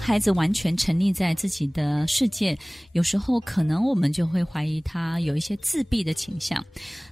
孩子完全沉溺在自己的世界，有时候可能我们就会怀疑他有一些自闭的倾向。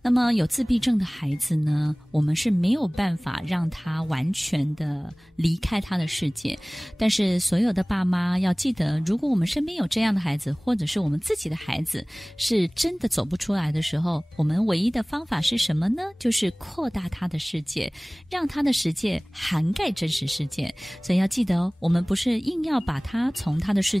那么有自闭症的孩子呢，我们是没有办法让他完全的离开他的世界。但是所有的爸妈要记得，如果我们身边有这样的孩子，或者是我们自己的孩子是真的走不出来的时候，我们唯一的方法是什么呢？就是扩大他的世界，让他的世界涵盖真实世界。所以要记得哦，我们不是硬要要把他从他的世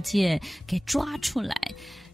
界给抓出来。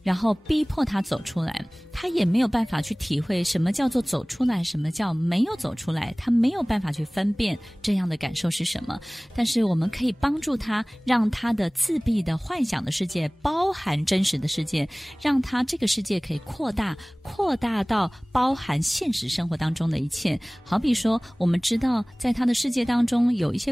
然后逼迫他走出来，他也没有办法去体会什么叫做走出来，什么叫没有走出来，他没有办法去分辨这样的感受是什么。但是我们可以帮助他，让他的自闭的幻想的世界包含真实的世界，让他这个世界可以扩大，扩大到包含现实生活当中的一切。好比说，我们知道在他的世界当中有一些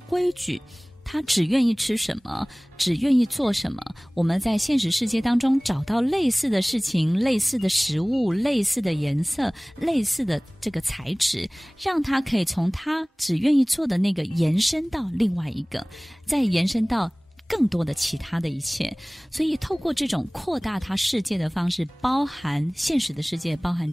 规矩。他只愿意吃什么，只愿意做什么。我们在现实世界当中找到类似的事情、类似的食物、类似的颜色、类似的这个材质，让他可以从他只愿意做的那个延伸到另外一个，再延伸到更多的其他的一切。所以，透过这种扩大他世界的方式，包含现实的世界，包含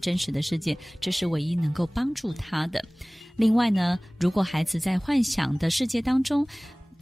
真实的世界，这是唯一能够帮助他的。另外呢，如果孩子在幻想的世界当中，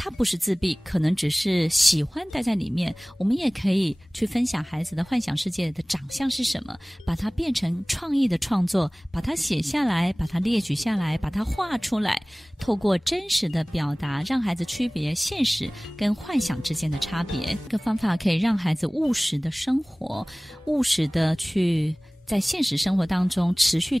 他不是自闭，可能只是喜欢待在里面。我们也可以去分享孩子的幻想世界的长相是什么，把它变成创意的创作，把它写下来，把它列举下来，把它画出来。透过真实的表达，让孩子区别现实跟幻想之间的差别。这个方法可以让孩子务实的生活，务实的去在现实生活当中持续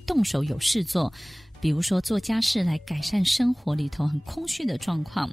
动手有事做，比如说做家事来改善生活里头很空虚的状况。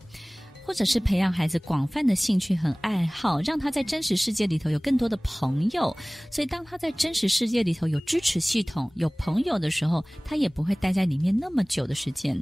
或者是培养孩子广泛的兴趣和爱好，让他在真实世界里头有更多的朋友。所以，当他在真实世界里头有支持系统、有朋友的时候，他也不会待在里面那么久的时间。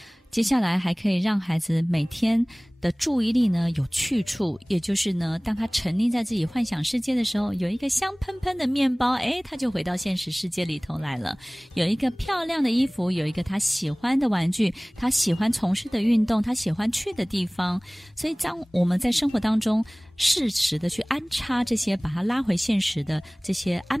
接下来，还可以让孩子每天的注意力呢，有去处，也就是呢，当他沉溺在自己幻想世界的时候，有一个香喷喷的面包，诶，他就回到现实世界里头来了；有一个漂亮的衣服，有一个他喜欢的玩具，他喜欢从事的运动，他喜欢去的地方。所以，当我们在生活当中适时的去安插这些，把他拉回现实的这些安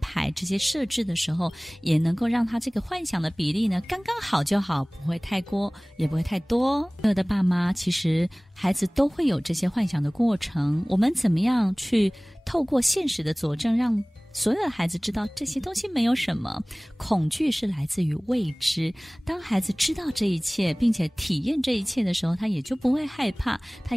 排、这些设置的时候，也能够让他这个幻想的比例呢，刚刚好就好，不会太过，也不会太多。所有的爸妈其实。孩子都会有这些幻想的过程，我们怎么样去透过现实的佐证，让所有的孩子知道这些东西没有什么，恐惧是来自于未知。当孩子知道这一切，并且体验这一切的时候，他也就不会害怕，他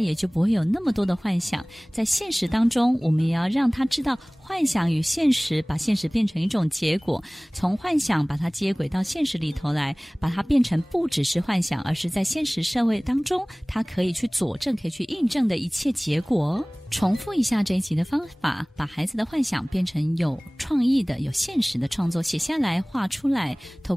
也就不会有那么多的幻想。在现实当中，我们也要让他知道幻想与现实，把现实变成一种结果，从幻想把它接轨到现实里头来，把它变成不只是幻想，而是在现实社会当中，他可以去佐证、可以去印证的一切结果。重复一下这一集的方法，把孩子的幻想变成有有创意的、有现实的创作，写下来、画出来，透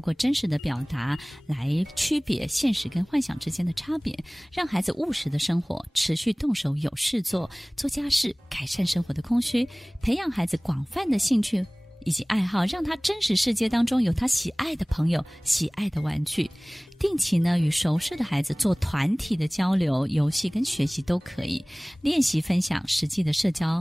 过真实的表达来区别现实跟幻想之间的差别，让孩子务实的生活，持续动手有事做，做家事，改善生活的空虚，培养孩子广泛的兴趣。以及爱好，让他真实世界当中有他喜爱的朋友、喜爱的玩具。定期呢，与熟识的孩子做团体的交流、游戏跟学习都可以。练习分享实际的社交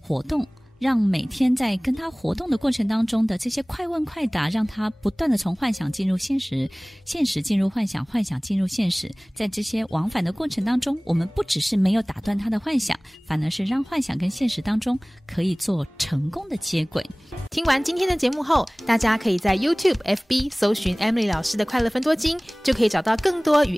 活动。让每天在跟他活动的过程当中的这些快问快答，让他不断的从幻想进入现实，现实进入幻想，幻想进入现实。在这些往返的过程当中，我们不只是没有打断他的幻想，反而是让幻想跟现实当中可以做成功的接轨。听完今天的节目后，大家可以在 YouTube、FB 搜寻 Emily 老师的快乐分多金，就可以找到更多与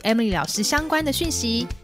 Emily 老师相关的讯息。